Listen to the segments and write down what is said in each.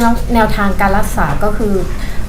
ๆแล้วแนวทางการรักษาก็คือ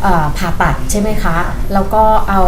เออผ่าตัดใช่ไหมคะ แล้วก็เอา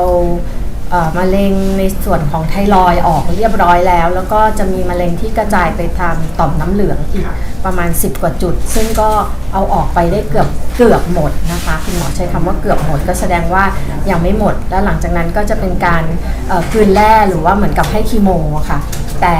เอ่อมะเร็งในส่วนของไทรอยด์ออกเรียบร้อยแล้ว แล้วก็จะมีมะเร็งที่กระจายไปทางต่อมน้ำเหลืองอีกประมาณ 10 กว่าจุด ซึ่งก็เอาออกไปได้เกือบเกือบหมดนะคะคุณหมอใช้คำว่าเกือบหมดก็แสดงว่ายังไม่หมด แล้วหลังจากนั้นก็จะเป็นการเอ่อกลืนแร่หรือว่าเหมือนกับให้คีโมอะค่ะ แต่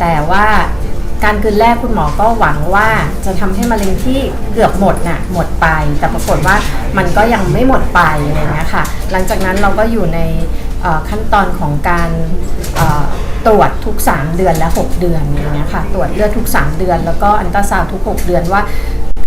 แต่ว่า การกลืนแร่คุณหมอก็หวังว่าจะทำให้มะเร็งที่เกือบหมดน่ะหมดไป แต่ปรากฏว่ามันก็ยังไม่หมดไปอะไรเงี้ยค่ะ หลังจากนั้นเราก็อยู่ในขั้นตอนของการตรวจทุก 3 เดือนและ 6 เดือนอย่างเงี้ยค่ะ ตรวจเลือดทุก 3 เดือน แล้วก็อันตราซาวด์ทุก 6 เดือนว่า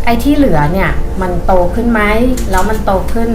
ไอ้ที่เหลือเนี่ยมันโตขึ้นไหมแล้วมันโตขึ้น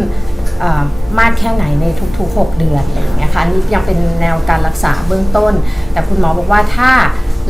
มากแค่ไหนในทุกๆ 6 เดือนอะไรอย่างเงี้ยค่ะอันนี่ยังเป็นแนวการรักษาเบื้องต้น แต่คุณหมอบอกว่าถ้า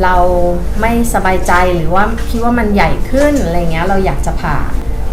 เราไม่สบายใจหรือว่าคิดว่ามันใหญ่ขึ้นอะไรเงี้ยเราอยากจะผ่า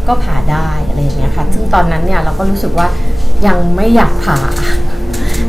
ก็ผ่าได้อะไรอย่างเงี้ยค่ะ ซึ่งตอนนั้นเนี่ยเราก็รู้สึกว่ายังไม่อยากผ่า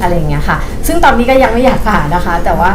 อะไรอย่างเงี้ยค่ะ ซึ่งตอนนี้ก็ยังไม่อยากผ่านะคะ แต่ว่า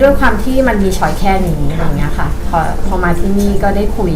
ด้วยความที่มันมีช้อยแค่นี้อย่างเงี้ยค่ะ พอพอมาที่นี่ก็ได้คุย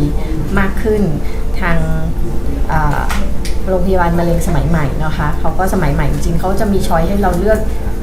มากขึ้นทางอ โรงพยาบาลมะเร็งสมัยใหม่นะคะเขาก็สมัยใหม่จริงๆเขาจะมีช้อยให้เราเลือก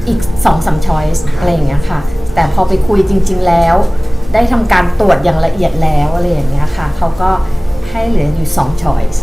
อีก2องสามช้อยส์อะไรอย่างเงี้ยค่ะ แต่พอไปคุยจริง ๆแล้ว ได้ทำการตรวจอย่างละเอียดแล้วอะไรอย่างเงี้ยค่ะเขาก็ให้เหลืออยู่2ช้อยส์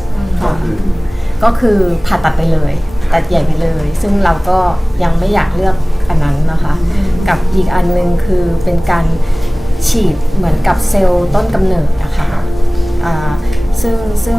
ก็คือผ่าตัดไปเลยตัดใหญ่ไปเลย ซึ่งเราก็ยังไม่อยากเลือกอันนั้นนะคะ กับอีกอันหนึงคือเป็นการฉีดเหมือนกับเซลล์ต้นกำเนิดนะคะอ่าซึ่งซึ่ง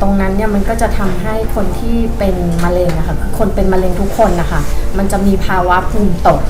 ตรงนั้นเนี่ยมันก็จะทำให้คนที่เป็นมะเร็งนะคะคือคนเป็นมะเร็งทุกคนนะคะมันจะมีภาวะภูมิตก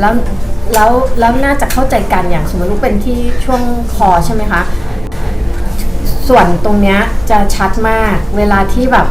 แล้วแล้วแล้วน่าจะเข้าใจกันอย่างสมมติเป็นที่ช่วงคอใช่ไหมคะส่วนตรงเนี้ยจะชัดมากเวลาที่แบบ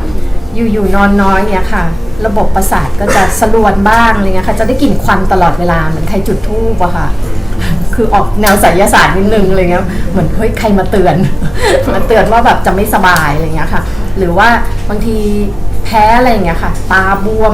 อยู่ๆนอนน้อยเนี่ยค่ะ ระบบประสาทก็จะสลวนบ้างอะไรเงี้ยค่ะจะได้กลิ่นควันตลอดเวลาเหมือนใครจุดธูปอะค่ะ คือออกแนวไสยศาสตร์นิดนึงอะไรเงี้ยเหมือนเฮ้ยใครมาเตือน มาเตือนว่าแบบจะไม่สบายอะไรเงี้ยค่ะ หรือว่าบางทีแพ้อะไรอย่างเงี้ยค่ะ ตาบวม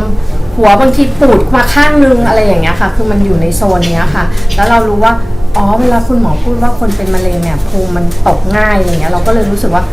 หัวบางทีปูดมาข้างนึงอะไรอย่างเงี้ยค่ะ คือมันอยู่ในโซนเนี้ยค่ะ แล้วเรารู้ว่าอ๋อเวลาคุณหมอพูดว่าคนเป็นมะเร็งเนี่ยภูมิมันตกง่ายอะไรเงี้ยเราก็เลยรู้สึกว่า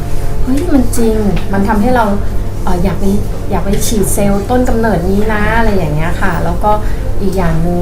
เฮ้ยมันจริง มันทำให้เราอยากไปอยากไปฉีดเซลล์ต้นกำเนิดนี้นะอะไรอย่างเงี้ยค่ะ แล้วก็อีกอย่างหนึ่ง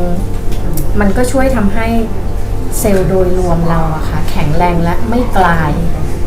มันก็ช่วยทำให้ เซลล์โดยรวมเราอะค่ะแข็งแรงและไม่กลาย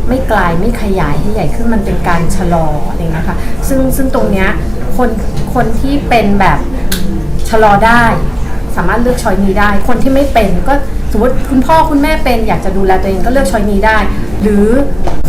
ไม่กลายไม่ขยายให้ใหญ่ขึ้นมันเป็นการชะลออะไรเงี้ยค่ะซึ่งซึ่งตรงเนี้ยคนคนที่เป็นแบบชะลอได้ สามารถเลือกช้อยนี้ได้ คนที่ไม่เป็นก็สมมติคุณพ่อคุณแม่เป็นอยากจะดูแลตัวเองก็เลือกช้อยนี้ได้ หรือ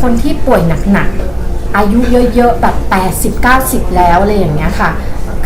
คนที่ป่วยหนักๆอายุเยอะๆแบบ 80 90 แล้วอะไรอย่างเงี้ยค่ะ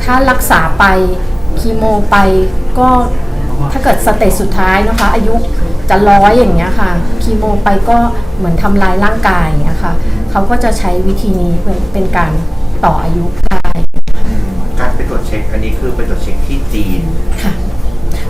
ค่ารักษาไปคีโมไปก็ ถ้าเกิดสเตจสุดท้ายนะคะ อายุจะร้อยอย่างเงี้ยค่ะคีโมไปก็เหมือนทำลายร่างกายอย่างเงี้ยค่ะเขาก็จะใช้วิธีนี้เป็นการต่ออายุได้การไปตรวจเช็คอันนี้คือไปตรวจเช็คที่จีนค่ะ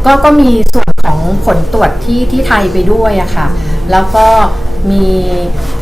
ก็ก็มีส่วนของผลตรวจที่ที่ไทยไปด้วยอะค่ะ แล้วก็ มี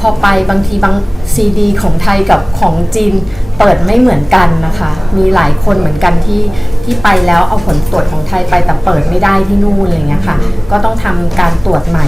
พอไปบางทีบางซีดี ของไทยกับของจีนเปิดไม่เหมือนกันนะคะ มีหลายคนเหมือนกันที่ที่ไปแล้วเอาผลตรวจของไทยไปแต่เปิดไม่ได้ที่นู่นอะไรเงี้ยค่ะ ก็ต้องทำการตรวจใหม่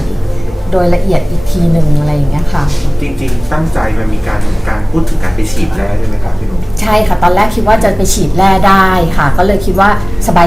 โดยละเอียดอีกทีหนึ่งอะไรอย่างเงี้ยค่ะ จริงๆ ตั้งใจมันมีการการพูดถึงการไปฉีดแล้วใช่ไหมครับพี่หนุ่มใช่ค่ะ ตอนแรกคิดว่าจะไปฉีดแร่ได้ค่ะ ก็เลยคิดว่า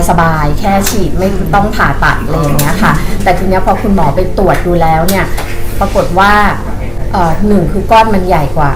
สบายๆ แค่ฉีดไม่ต้องผ่าตัดอะไรอย่างเงี้ยค่ะ แต่ทีเนี้ยพอคุณหมอไปตรวจดูแล้วเนี่ย ปรากฏว่าเอ่อหนึ่งคือก้อนมันใหญ่กว่า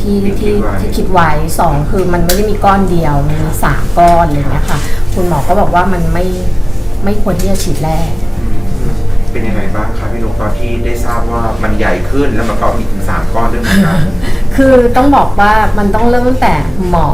ที่ที่ที่คิดไว้สองคือมันไม่ได้มีก้อนเดียวมันมีสามก้อนอะไรอย่างเงี้ยค่ะ คุณหมอก็บอกว่ามันไม่ไม่ควรที่จะฉีดแร่เป็นยังไงบ้างครับพี่หนุ่มตอนที่ได้ทราบว่ามันใหญ่ขึ้นแล้วมันก็มีถึงสามก้อนด้วยเหมือนกันคือต้องบอกว่ามันต้องเริ่มตั้งแต่หมอ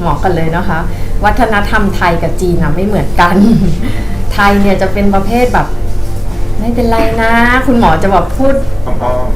หมอกันเลยนะคะ วัฒนธรรมไทยกับจีนอะไม่เหมือนกัน ไทยเนี่ยจะเป็นประเภทแบบ ไม่เป็นไรนะ คุณหมอจะแบบพูด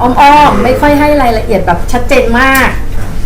อ้อมอ้อมๆ ไม่ค่อยให้รายละเอียดแบบชัดเจนมาก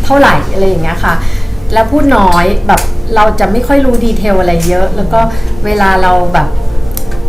เท่าไหร่อะไรอย่างเงี้ยค่ะ แล้วพูดน้อยแบบเราจะไม่ค่อยรู้ดีเทลอะไรเยอะ แล้วก็เวลาเราแบบ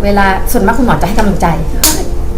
เวลาส่วนมากคุณหมอจะให้กำลังใจ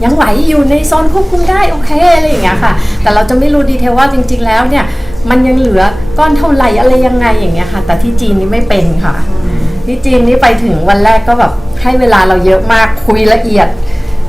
ยังไหวอยู่ในโซนควบคุมได้โอเคอะไรอย่างเงี้ยค่ะ แต่เราจะไม่รู้ดีเทลว่าจริง ๆ แล้วเนี่ย มันยังเหลือก้อนเท่าไหร่อะไรยังไงอย่างเงี้ยค่ะ แต่ที่จีนนี่ไม่เป็นค่ะ ที่จีนนี่ไปถึงวันแรกก็แบบให้เวลาเราเยอะมากคุยละเอียด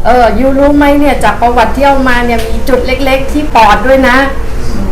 เออยูรู้ไหมเนี่ยจากประวัติที่เอามาเนี่ยมีจุดเล็ก ๆ ที่ปอดด้วยนะ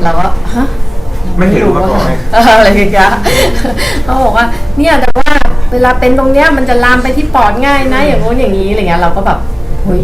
เราก็ฮะไม่เห็นมาก่อนเอออะไรอย่างเงี้ยเขาบอกว่าเนี่ยแต่ว่าเวลาเป็นตรงเนี้ยมันจะลามไปที่ปอดง่ายนะ อย่างงู้นอย่างนี้อะไรเงี้ยเราก็แบบหุย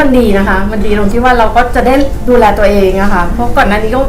มันดีนะคะ มันดีตรงที่ว่าเราก็จะได้ดูแลตัวเองอะค่ะเพราะก่อนหน้านี้ก็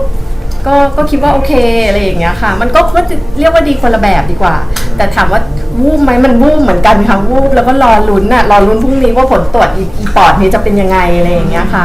ก็ก็คิดว่าโอเคอะไรอย่างเงี้ยค่ะ มันก็ก็จะเรียกว่าดีคนละแบบดีกว่า แต่ถามว่าวูบไหมมันวูบเหมือนกันค่ะวูบแล้วก็รอลุ้นน่ะรอลุ้นพรุ่งนี้ว่าผลตรวจอีอีปอดนี้จะเป็นยังไงอะไรอย่างเงี้ยค่ะ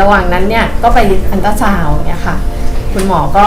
ระหว่างนั้นเนี่ยก็ไปอันตราซาวด์อย่าเงี้ยค่ะ คุณหมอก็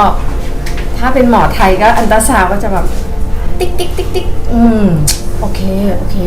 ถ้าเป็นหมอไทยก็อันตราซาวก็จะแบบติ๊กติ๊กติ๊กติ๊กอืมโอเคโอเค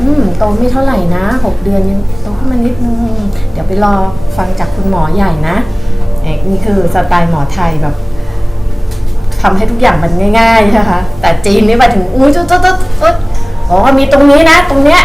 อืมโตไม่เท่าไหร่นะหกเดือนยังโตขึ้นมานิดนึงเดี๋ยวไปรอฟังจากคุณหมอใหญ่นะ เอกนี่คือสไตล์หมอไทยแบบทำให้ทุกอย่างมันง่ายๆนะคะแต่จีนนี่มาถึงอุ้ยจุดจุดจุดจุดอ๋อมีตรงนี้นะ ตรงเนี้ย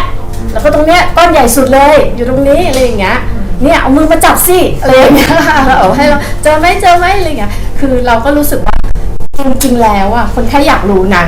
แล้วก็ตรงเนี้ยก้อนใหญ่สุดเลย อยู่ตรงนี้อะไรอย่างเงี้ยเนี่ยเอามือมาจับสิอะไรอย่างเงี้ยเอาให้เราเจอไหมเจอไหมอะไรอย่างเงี้ยคือเราก็รู้สึกว่าจริงๆแล้วอะคนแค่อยากรู้นะ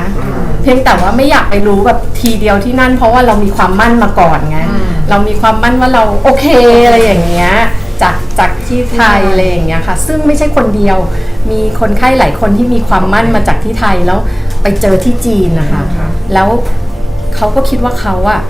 เพียงแต่ว่าไม่อยากไปรู้แบบทีเดียวที่นั่น เพราะว่าเรามีความมั่นมาก่อนไงเรามีความมั่นว่าเราโอเคอะไรอย่างเงี้ย จากจากที่ไทยอะไรอย่างเงี้ยค่ะ ซึ่งไม่ใช่คนเดียว มีคนไข้หลายคนที่มีความมั่นมาจากที่ไทยแล้วไปเจอที่จีนนะคะ แล้วเขาก็คิดว่าเขาอะ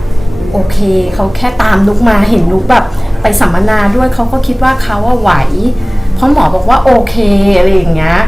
โอเคเขาแค่ตามนุกมาเห็นนุกแบบไปสัมมนาด้วยเขาก็คิดว่าเขาว่าไหว เพราะหมอบอกว่าโอเคอะไรอย่างเงี้ย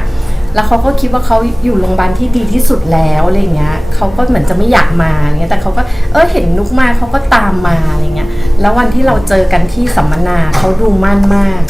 แล้วเขาก็คิดว่าเขาอยู่โรงพยาบาลที่ดีที่สุดแล้วอะไรเงี้ยเขาก็เหมือนจะไม่อยากมาอะไรเงี้ยแต่เขาก็เออเห็นนุกมาเขาก็ตามมาอะไรเงี้ย แล้ววันที่เราเจอกันที่สัมมนาเขาดูมั่นมาก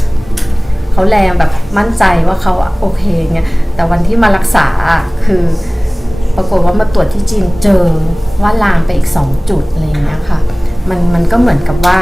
เขาแรงแบบมั่นใจว่าเขาอะโอเคเงี้ยแต่วันที่มารักษาคือปรากฏว่ามาตรวจที่จีนเจอว่าลามไปอีกสองจุดอะไรเงี้ยค่ะ มันมันก็เหมือนกับว่า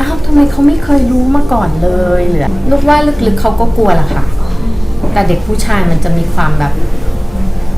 อ้าวทำไมเขาไม่เคยรู้มาก่อนเลยหรือลูกว่าลึกๆเขาก็กลัวแหละค่ะ แต่เด็กผู้ชายมันจะมีความแบบ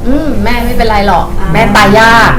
อืมแม่ไม่เป็นไรหรอก แม่ตายยาก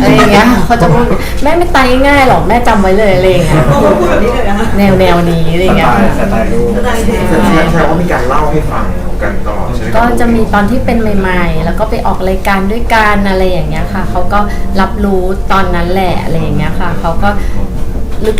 อะไรอย่างเงี้ยเขาจะพูดแม่ไม่ตายง่ายๆหรอกแม่จำไว้เลยอะไรอย่างเงี้ยเขาพูดแบบนี้เลยนะคะแนวแนวนี้อะไรอย่างเงี้ย สไตล์เด็กแสดงแสดงว่ามีการเล่าให้ฟังกันตลอดใช่ไหมก็จะมีตอนที่เป็นใหม่ ๆ แล้วก็ไปออกรายการด้วยกันอะไรอย่างเงี้ยค่ะ เขาก็รับรู้ตอนนั้นแหละอะไรอย่างเงี้ยค่ะ เขาก็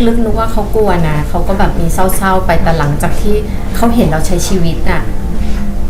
ลึกๆนึกว่าเขากลัวนะ เขาก็แบบมีเศร้าๆไปแต่หลังจากที่เขาเห็นเราใช้ชีวิตน่ะ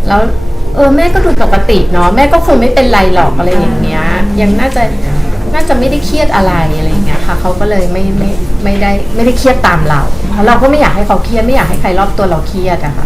แล้ว เออแม่ก็ดูปกติเนาะแม่ก็คงไม่เป็นไรหรอกอะไรอย่างเงี้ย ยังน่าจะน่าจะไม่ได้เครียดอะไรอะไรอย่างเงี้ยค่ะเขาก็เลยไม่ไม่ไม่ได้ไม่ได้เครียดตามเราเพราะเราก็ไม่อยากให้เขาเครียดไม่อยากให้ใครรอบตัวเราเครียดอะค่ะ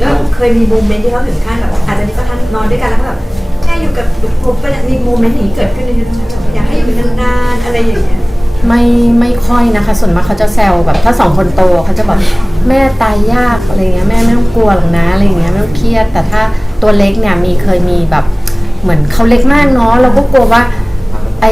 แล้วเคยมีโมเมนต์ที่เขาถึงขั้นแบบอาจจะมีสักครั้งนอนด้วยกันแล้วก็แบบแค่อยู่กับผมเป็นมีโมเมนต์อย่างนี้เกิดขึ้นในชีวิตแบบอยากให้อยู่นานๆอะไรอย่างเงี้ยไม่ไม่ค่อยนะคะ ส่วนมากเขาจะแซวแบบถ้าสองคนโตเขาจะแบบแม่ตายยากอะไรเงี้ยแม่ไม่ต้องกลัวหรอกนะอะไรเงี้ยไม่ต้องเครียดแต่ถ้า ตัวเล็กเนี่ยมีเคยมีแบบเหมือนเขาเล็กมากเนาะเราก็กลัวว่าไอ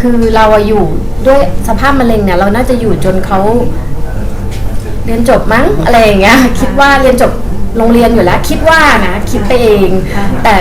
คือเราอะอยู่ด้วยสภาพมะเร็งเนี่ยเราน่าจะอยู่จนเขาเรียนจบมั้งอะไรอย่างเงี้ยคิดว่าเรียนจบโรงเรียนอยู่แล้ว คิดว่านะคิดไปเอง แต่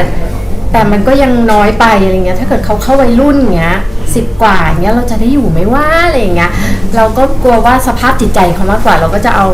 แต่มันก็ยังน้อยไปอะไรเงี้ยถ้าเกิดเขาเข้าวัยรุ่นเงี้ยสิบกว่าเงี้ยเราจะได้อยู่ไหมว่าอะไรอย่างเงี้ยเราก็กลัวว่าสภาพจิตใจเขามากกว่า เราก็จะเอา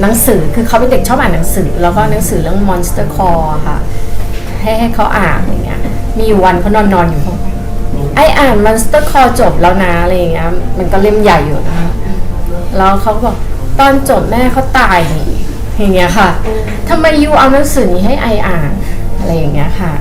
หนังสือคือเขาเป็นเด็กชอบอ่านหนังสือ แล้วก็หนังสือเรื่อง Monster Call ค่ะ ให้ให้เขาอ่านอย่างเงี้ยมีอยู่วันเขานอนนอนอยู่ไออ่าน Monster Call จบแล้วนะอะไรอย่างเงี้ยมันก็เล่มใหญ่อยู่นะคะแล้วเขาก็บอกตอนจบแม่เขาตายนี่อย่างเงี้ยค่ะทำไมยูเอาหนังสือนี้ให้ไออ่านอะไรอย่างเงี้ยค่ะ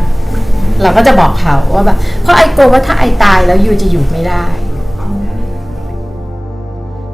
เราก็จะบอกเขาว่าแบบเพราะไอกลัวว่าถ้าไอตายแล้วยูจะอยู่ไม่ได้